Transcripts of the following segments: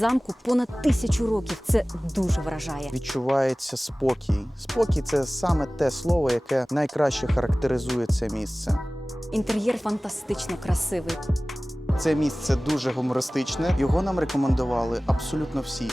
замку понад тисячу років. Це дуже вражає. Відчувається спокій. Спокій це саме те слово, яке найкраще характеризує це місце. Інтер'єр фантастично красивий. Це місце дуже гумористичне. Його нам рекомендували абсолютно всі.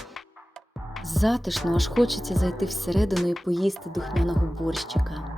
Затишно, аж хочеться зайти всередину і поїсти духмяного борщика.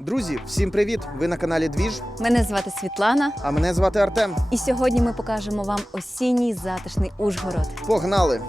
Друзі, всім привіт! Ви на каналі Двіж, Мене звати Світлана, а мене звати Артем. і сьогодні ми покажемо вам осінній затишний Ужгород. Погнали!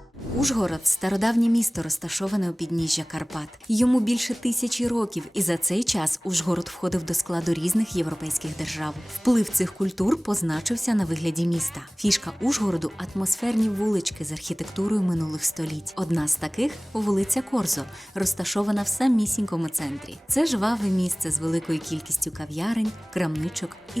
Ужгород стародавнє місто, розташоване у підніжжя Карпат. Йому більше тисячі років, і за цей час Ужгород входив до складу різних європейських держав. Вплив цих культур позначився на вигляді міста. Фішка Ужгороду атмосферні вулички з архітектурою минулих століть. Одна з таких вулиця Корзо, розташована в самісінькому центрі. Це жваве місце з великою кількістю кав'ярень, крамничок і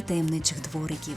таємничих двориків.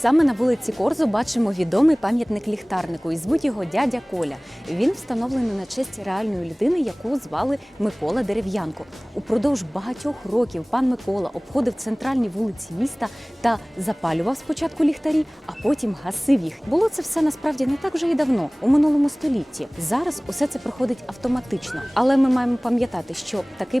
Саме на вулиці Корзу бачимо відомий пам'ятник ліхтарнику і звуть його дядя Коля. Він встановлений на честь реальної людини, яку звали Микола Дерев'янко. Упродовж багатьох років пан Микола обходив центральні вулиці міста та запалював спочатку ліхтарі, а потім гасив їх. Було це все насправді не так вже і давно, у минулому столітті. Зараз усе це проходить автоматично, але ми маємо пам'ятати, що такий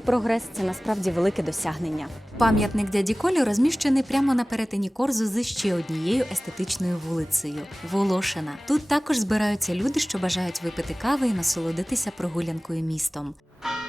прогрес це насправді велике досягнення. Пам'ятник дяді Колі розміщений прямо на перетині Корзу з ще однією естетичною вулицею Волошина. Тут також збираються люди, що бажають випити кави і насолодитися прогулянкою містом.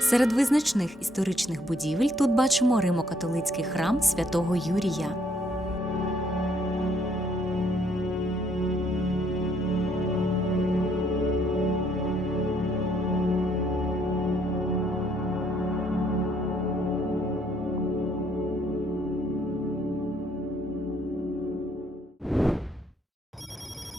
Серед визначних історичних будівель тут бачимо римо-католицький храм святого Юрія.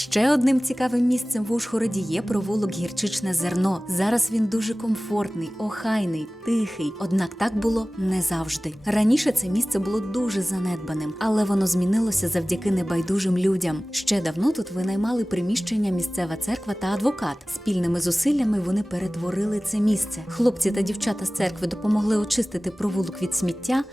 Ще одним цікавим місцем в Ужгороді є провулок Гірчичне зерно. Зараз він дуже комфортний, охайний, тихий. Однак так було не завжди. Раніше це місце було дуже занедбаним, але воно змінилося завдяки небайдужим людям. Ще давно тут винаймали приміщення місцева церква та адвокат. Спільними зусиллями вони перетворили це місце. Хлопці та дівчата з церкви допомогли очистити провулок від сміття,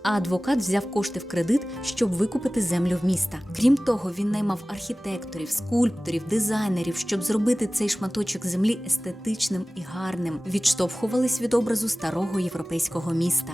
а адвокат взяв кошти в кредит, щоб викупити землю в міста. Крім того, він наймав архітекторів, скульпторів, дизайнерів, щоб зробити цей шматочок землі естетичним і гарним. Відштовхувались від образу старого європейського міста.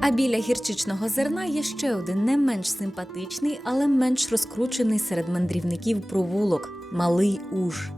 А біля гірчичного зерна є ще один не менш симпатичний, але менш розкручений серед мандрівників провулок Малий Уж.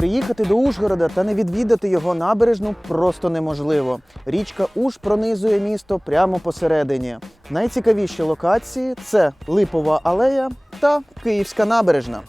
Приїхати до Ужгорода та не відвідати його набережну просто неможливо. Річка Уж пронизує місто прямо посередині. Найцікавіші локації це Липова алея та Київська набережна.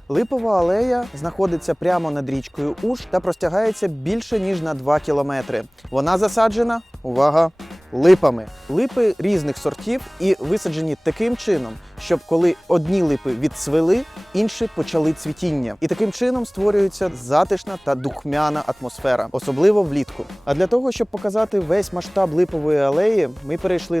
Липова алея знаходиться прямо над річкою Уж та простягається більше ніж на 2 кілометри. Вона засаджена, увага, липами. Липи різних сортів і висаджені таким чином, щоб коли одні липи відцвели, інші почали цвітіння. І таким чином створюється затишна та духмяна атмосфера, особливо влітку. А для того, щоб показати весь масштаб липової алеї, ми перейшли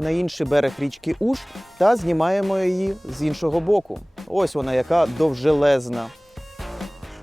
на інший берег річки Уж та знімаємо її з іншого боку. Ось вона, яка довжелезна.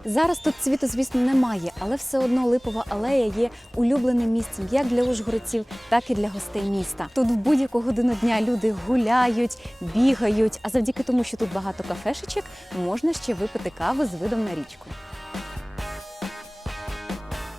Зараз тут цвіту, звісно, немає, але все одно липова алея є улюбленим місцем як для ужгородців, так і для гостей міста. Тут в будь-яку годину дня люди гуляють, бігають. А завдяки тому, що тут багато кафешечок, можна ще випити каву з видом на річку.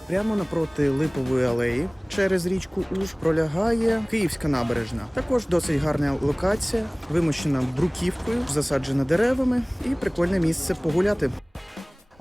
Прямо напроти липової алеї через річку Уж пролягає Київська набережна. Також досить гарна локація, вимощена бруківкою, засаджена деревами і прикольне місце погуляти.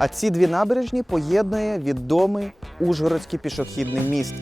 А ці дві набережні поєднує відомий Ужгородський пішохідний міст.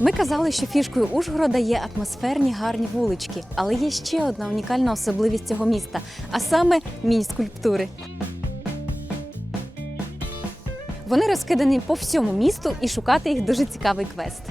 Ми казали, що фішкою Ужгорода є атмосферні гарні вулички, але є ще одна унікальна особливість цього міста, а саме міні-скульптури. Вони розкидані по всьому місту і шукати їх дуже цікавий квест.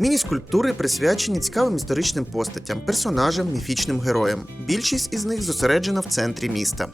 Міні-скульптури присвячені цікавим історичним постатям, персонажам, міфічним героям. Більшість із них зосереджена в центрі міста.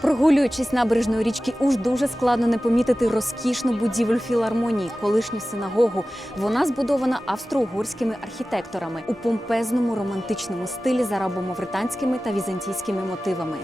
Прогулюючись набережною річки, уж дуже складно не помітити розкішну будівлю філармонії, колишню синагогу. Вона збудована австро-угорськими архітекторами у помпезному романтичному стилі з арабо-мавританськими та візантійськими мотивами.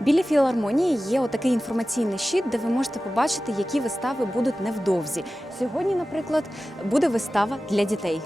Біля філармонії є отакий інформаційний щит, де ви можете побачити, які вистави будуть невдовзі. Сьогодні, наприклад, буде вистава для дітей.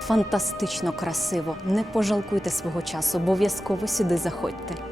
Фантастично красиво. Не пожалкуйте свого часу, обов'язково сюди заходьте.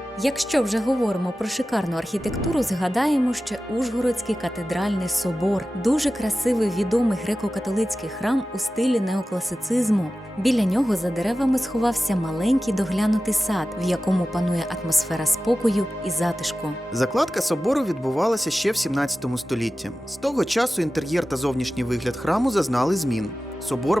Якщо вже говоримо про шикарну архітектуру, згадаємо ще Ужгородський катедральний собор, дуже красивий відомий греко-католицький храм у стилі неокласицизму. Біля нього за деревами сховався маленький доглянутий сад, в якому панує атмосфера спокою і затишку. Закладка собору відбувалася ще в 17 столітті. З того часу інтер'єр та зовнішній вигляд храму зазнали змін. Собор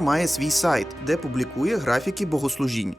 має свій сайт, де публікує графіки богослужінь.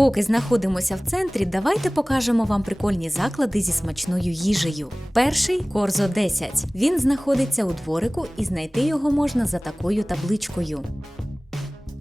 Поки знаходимося в центрі, давайте покажемо вам прикольні заклади зі смачною їжею. Перший Корзо 10. Він знаходиться у дворику, і знайти його можна за такою табличкою.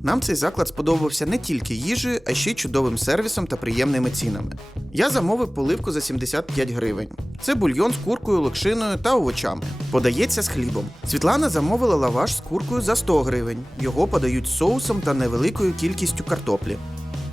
Нам цей заклад сподобався не тільки їжею, а ще й чудовим сервісом та приємними цінами. Я замовив поливку за 75 гривень. Це бульйон з куркою, локшиною та овочами. Подається з хлібом. Світлана замовила лаваш з куркою за 100 гривень. Його подають з соусом та невеликою кількістю картоплі.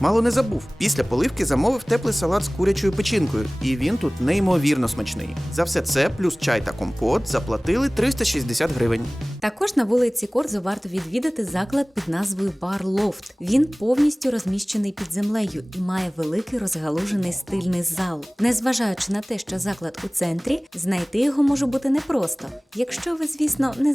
Мало не забув. Після поливки замовив теплий салат з курячою печінкою, і він тут неймовірно смачний. За все це, плюс чай та компот, заплатили 360 гривень. Також на вулиці Корзо варто відвідати заклад під назвою Бар Лофт. Він повністю розміщений під землею і має великий розгалужений стильний зал. Незважаючи на те, що заклад у центрі, знайти його може бути непросто, якщо ви, звісно, не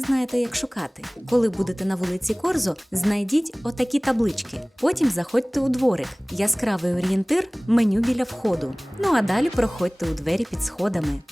знаєте, як шукати. Коли будете на вулиці Корзо, знайдіть отакі таблички. Потім заходьте у дворик. Яскравий орієнтир, меню біля входу. Ну а далі проходьте у двері під сходами.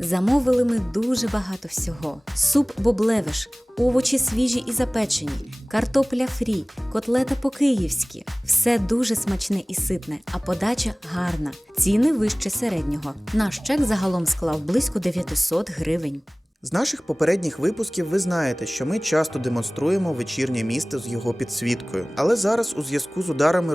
Замовили ми дуже багато всього: суп боблевиш, овочі свіжі і запечені, картопля фрі, котлета по-київськи. Все дуже смачне і ситне, а подача гарна. Ціни вище середнього. Наш чек загалом склав близько 900 гривень. З наших попередніх випусків ви знаєте, що ми часто демонструємо вечірнє місто з його підсвіткою. Але зараз, у зв'язку з ударами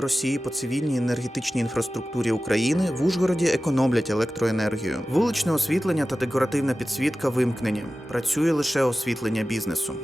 Росії по цивільній енергетичній інфраструктурі України, в Ужгороді економлять електроенергію. Вуличне освітлення та декоративна підсвітка вимкнені. Працює лише освітлення бізнесу.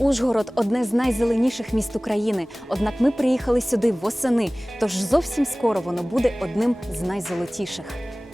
Ужгород одне з найзеленіших міст України. Однак ми приїхали сюди восени, тож зовсім скоро воно буде одним з найзолотіших.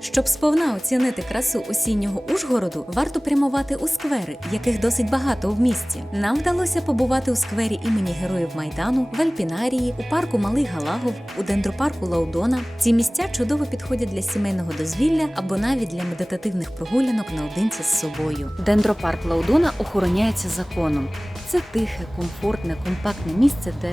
Щоб сповна оцінити красу осіннього Ужгороду, варто прямувати у сквери, яких досить багато в місті. Нам вдалося побувати у сквері імені Героїв Майдану, в Альпінарії, у парку Малий Галагов, у дендропарку Лаудона. Ці місця чудово підходять для сімейного дозвілля або навіть для медитативних прогулянок наодинці з собою. Дендропарк Лаудона охороняється законом. Це тихе, комфортне, компактне місце, де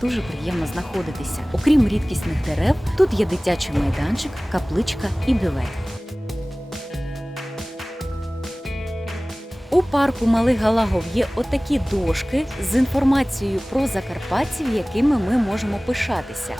дуже приємно знаходитися. Окрім рідкісних дерев, тут є дитячий майданчик, капличка і бювет. У парку Малих Галагов є отакі дошки з інформацією про закарпатців, якими ми можемо пишатися.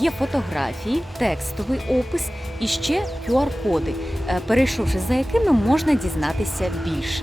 Є фотографії, текстовий опис і ще QR-коди, е, перейшовши за якими можна дізнатися більше.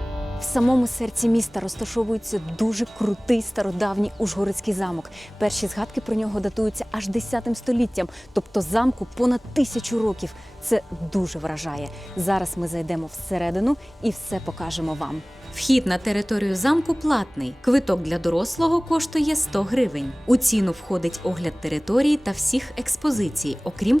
Самому серці міста розташовується дуже крутий стародавній Ужгородський замок. Перші згадки про нього датуються аж 10 століттям, тобто замку понад тисячу років. Це дуже вражає. Зараз ми зайдемо всередину і все покажемо вам. Вхід на територію замку платний. Квиток для дорослого коштує 100 гривень. У ціну входить огляд території та всіх експозицій, окрім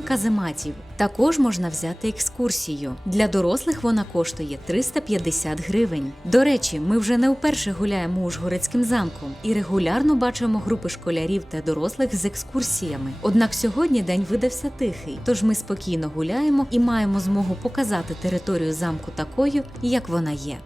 казематів. Також можна взяти екскурсію. Для дорослих вона коштує 350 гривень. До речі, ми вже не вперше гуляємо Ужгородським замком і регулярно бачимо групи школярів та дорослих з екскурсіями. Однак сьогодні день видався тихий, тож ми спокійно гуляємо і маємо змогу показати територію замку такою, як вона є.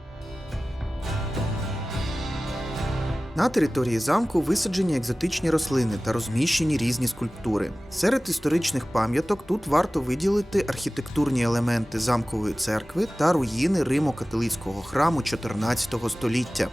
На території замку висаджені екзотичні рослини та розміщені різні скульптури. Серед історичних пам'яток тут варто виділити архітектурні елементи замкової церкви та руїни Римо-католицького храму 14 століття.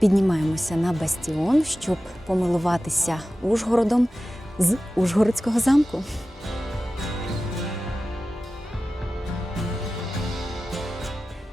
Піднімаємося на бастіон, щоб помилуватися Ужгородом з Ужгородського замку.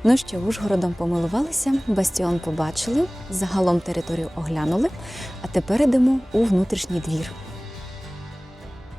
Ну що, Ужгородом помилувалися, бастіон побачили, загалом територію оглянули, а тепер йдемо у внутрішній двір.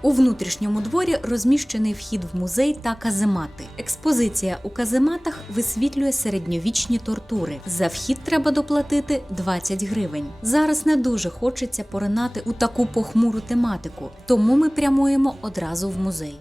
У внутрішньому дворі розміщений вхід в музей та каземати. Експозиція у казематах висвітлює середньовічні тортури. За вхід треба доплатити 20 гривень. Зараз не дуже хочеться поринати у таку похмуру тематику, тому ми прямуємо одразу в музей.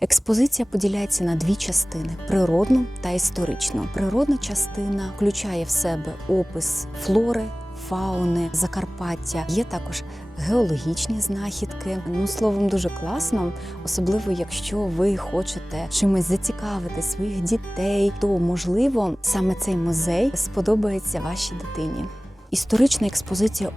Експозиція поділяється на дві частини: природну та історичну. Природна частина включає в себе опис флори. Фауни Закарпаття є також геологічні знахідки. Ну словом, дуже класно, особливо якщо ви хочете чимось зацікавити своїх дітей, то можливо саме цей музей сподобається вашій дитині. Історична експозиція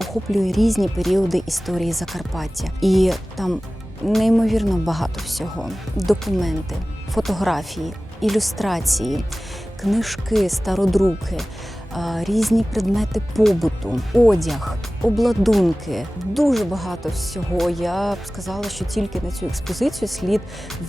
охоплює різні періоди історії Закарпаття, і там неймовірно багато всього: документи, фотографії, ілюстрації, книжки, стародруки. Різні предмети побуту, одяг, обладунки, дуже багато всього. Я б сказала, що тільки на цю експозицію слід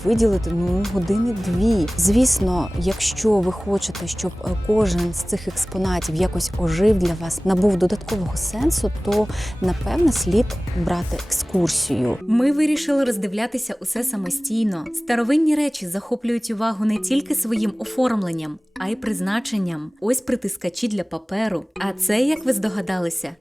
виділити ну години-дві. Звісно, якщо ви хочете, щоб е, кожен з цих експонатів якось ожив для вас, набув додаткового сенсу, то напевне слід брати екскурсію. Ми вирішили роздивлятися усе самостійно. Старовинні речі захоплюють увагу не тільки своїм оформленням, а й призначенням. Ось притискачі для паперу. А це, як ви здогадалися,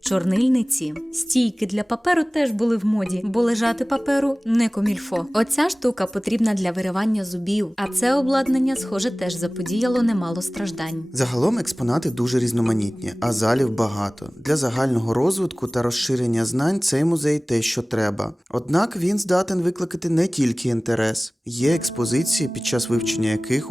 чорнильниці. Стійки для паперу теж були в моді, бо лежати паперу не комільфо. Оця штука потрібна для виривання зубів. А це обладнання, схоже, теж заподіяло немало страждань. Загалом експонати дуже різноманітні, а залів багато. Для загального розвитку та розширення знань цей музей те, що треба. Однак він здатен викликати не тільки інтерес, є експозиції, під час вивчення яких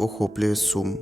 охоплює сум.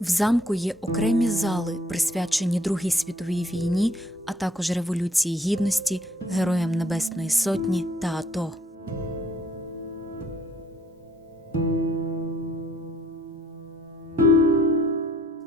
В замку є окремі зали, присвячені Другій світовій війні, а також Революції Гідності, Героям Небесної Сотні та АТО.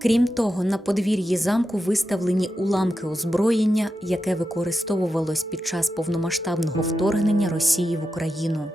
Крім того, на подвір'ї замку виставлені уламки озброєння, яке використовувалось під час повномасштабного вторгнення Росії в Україну.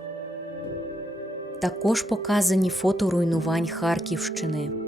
Також показані фото руйнувань Харківщини.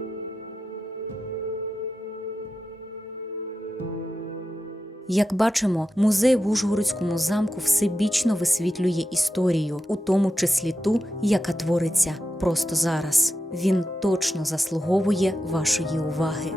Як бачимо, музей в Ужгородському замку всебічно висвітлює історію, у тому числі ту, яка твориться просто зараз. Він точно заслуговує вашої уваги.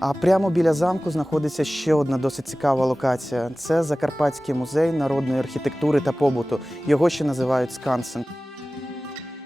А прямо біля замку знаходиться ще одна досить цікава локація. Це Закарпатський музей народної архітектури та побуту. Його ще називають Скансен.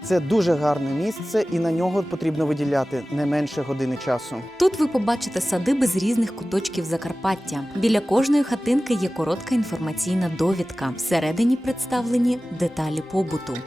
Це дуже гарне місце, і на нього потрібно виділяти не менше години часу. Тут ви побачите садиби з різних куточків Закарпаття. Біля кожної хатинки є коротка інформаційна довідка. Всередині представлені деталі побуту.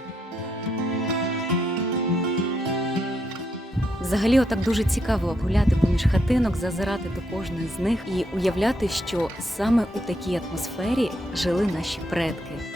Взагалі, отак дуже цікаво гуляти поміж хатинок, зазирати до кожної з них і уявляти, що саме у такій атмосфері жили наші предки.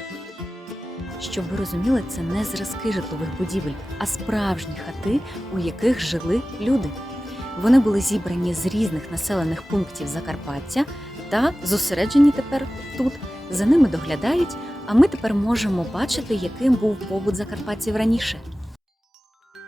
Щоб ви розуміли, це не зразки житлових будівель, а справжні хати, у яких жили люди. Вони були зібрані з різних населених пунктів Закарпаття та зосереджені тепер тут. За ними доглядають, а ми тепер можемо бачити, яким був побут закарпатців раніше.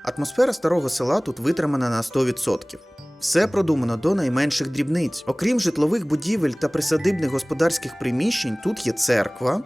Атмосфера старого села тут витримана на 100%. Все продумано до найменших дрібниць. Окрім житлових будівель та присадибних господарських приміщень, тут є церква,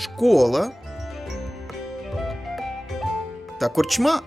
школа та корчма.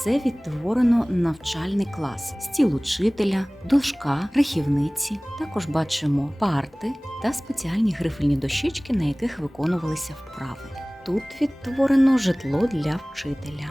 Це відтворено навчальний клас, стіл учителя, дошка, рахівниці. Також бачимо парти та спеціальні грифельні дощечки, на яких виконувалися вправи. Тут відтворено житло для вчителя.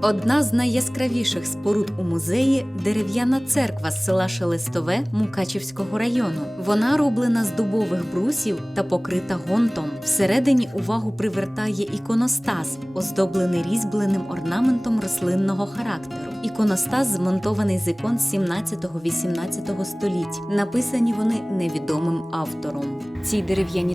Одна з найяскравіших споруд у музеї дерев'яна церква з села Шелестове Мукачівського району. Вона роблена з дубових брусів та покрита гонтом. Всередині увагу привертає іконостас, оздоблений різьбленим орнаментом рослинного характеру. Іконостас змонтований з ікон 17-18 століть. Написані вони невідомим автором. Цій дерев'яній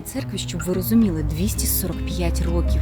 церкві, щоб ви розуміли, 245 років.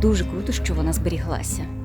Дуже круто, що вона зберіглася.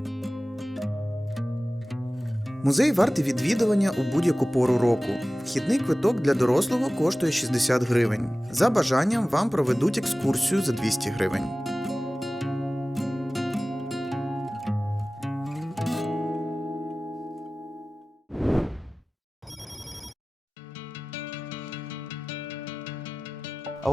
Музей вартий відвідування у будь-яку пору року. Вхідний квиток для дорослого коштує 60 гривень. За бажанням вам проведуть екскурсію за 200 гривень.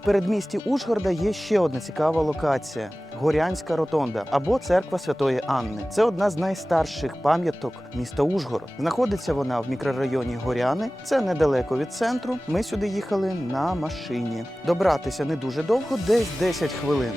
Передмісті Ужгорода є ще одна цікава локація Горянська ротонда або церква Святої Анни. Це одна з найстарших пам'яток міста Ужгород. Знаходиться вона в мікрорайоні Горяни. Це недалеко від центру. Ми сюди їхали на машині. Добратися не дуже довго, десь 10 хвилин.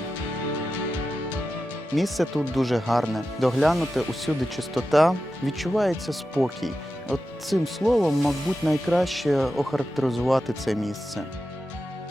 Місце тут дуже гарне. Доглянуте усюди чистота, відчувається спокій. От цим словом, мабуть, найкраще охарактеризувати це місце.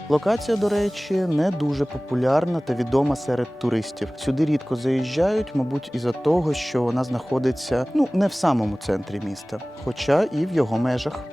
Локація, до речі, не дуже популярна та відома серед туристів. Сюди рідко заїжджають, мабуть, із-за того, що вона знаходиться ну не в самому центрі міста, хоча і в його межах.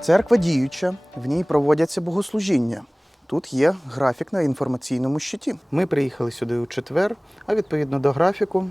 Церква діюча, в ній проводяться богослужіння. Тут є графік на інформаційному щиті. Ми приїхали сюди у четвер, а відповідно до графіку,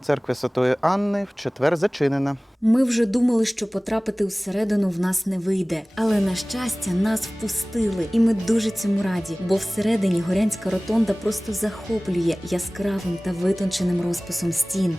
церква Святої Анни в четвер зачинена. Ми вже думали, що потрапити всередину в нас не вийде, але на щастя нас впустили, і ми дуже цьому раді, бо всередині горянська ротонда просто захоплює яскравим та витонченим розписом стін.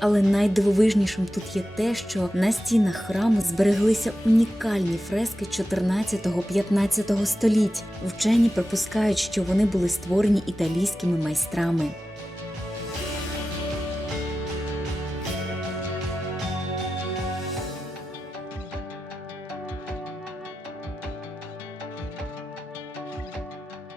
Але найдивовижнішим тут є те, що на стінах храму збереглися унікальні фрески 14-15 століть. Вчені припускають, що вони були створені італійськими майстрами.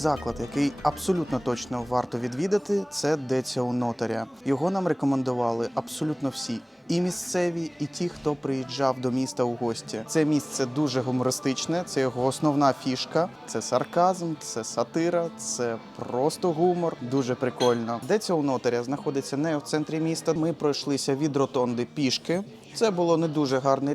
Заклад, який абсолютно точно варто відвідати, це Деця у нотаря. Його нам рекомендували абсолютно всі. І місцеві, і ті, хто приїжджав до міста у гості. Це місце дуже гумористичне. Це його основна фішка. Це сарказм, це сатира, це просто гумор. Дуже прикольно. Деця у нотаря знаходиться не в центрі міста. Ми пройшлися від ротонди пішки. Це було не дуже гарне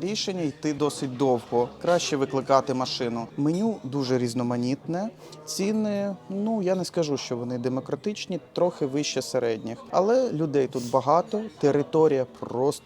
рішення, йти досить довго. Краще викликати машину. Меню дуже різноманітне. Ціни, ну я не скажу, що вони демократичні, трохи вище середніх. Але людей тут багато. Територія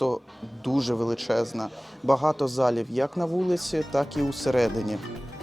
просто дуже величезна. Багато залів як на вулиці, так і усередині.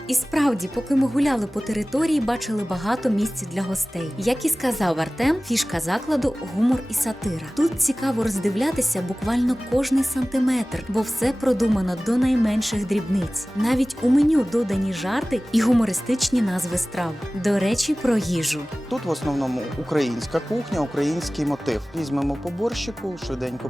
І справді, поки ми гуляли по території, бачили багато місць для гостей. Як і сказав Артем, фішка закладу гумор і сатира. Тут цікаво роздивлятися буквально кожний сантиметр, бо все продумано до найменших дрібниць. Навіть у меню додані жарти і гумористичні назви страв. До речі, про їжу. Тут в основному українська кухня, український мотив. Візьмемо по борщику, швиденько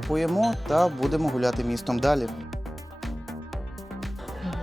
поїмо та будемо гуляти містом далі.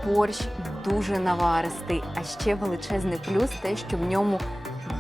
Борщ дуже наваристий, а ще величезний плюс те, що в ньому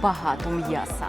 багато м'яса.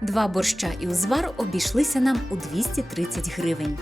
Два борща і узвар обійшлися нам у 230 гривень.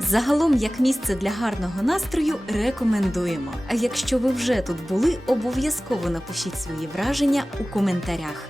Загалом, як місце для гарного настрою, рекомендуємо. А якщо ви вже тут були, обов'язково напишіть свої враження у коментарях.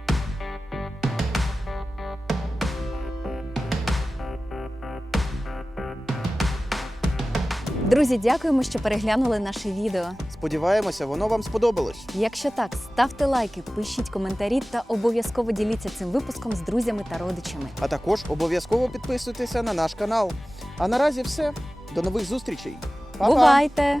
Друзі, дякуємо, що переглянули наше відео. Сподіваємося, воно вам сподобалось. Якщо так, ставте лайки, пишіть коментарі та обов'язково діліться цим випуском з друзями та родичами. А також обов'язково підписуйтеся на наш канал. А наразі все. До нових зустрічей. Па-па! Бувайте!